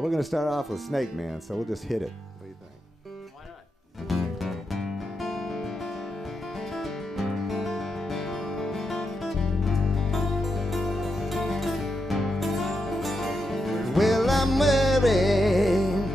Well, we're going to start off with Snake Man, so we'll just hit it. What do you think? Why not? Well, I'm worried.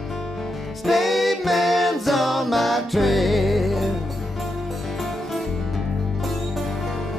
Snake Man's on my trail.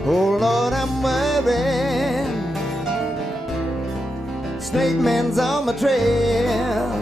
Oh, Lord, I'm worried. Snake Man's on my trail.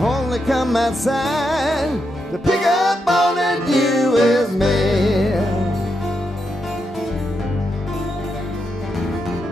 Only come outside to pick up all that U.S. mail.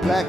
Black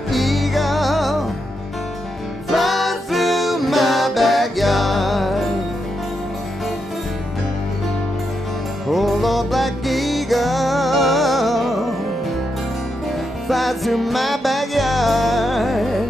through my backyard.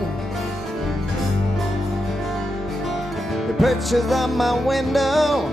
The pictures on my window,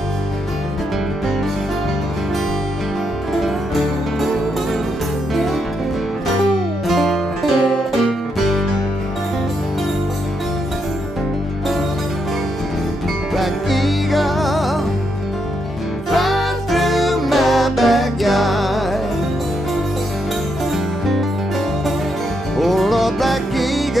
Black eagle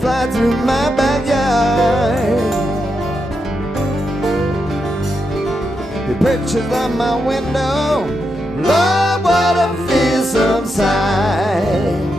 fly through my backyard. The pictures on my window, Lord, what a fearsome sight.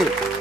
You.